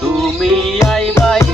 তুমি আইবাই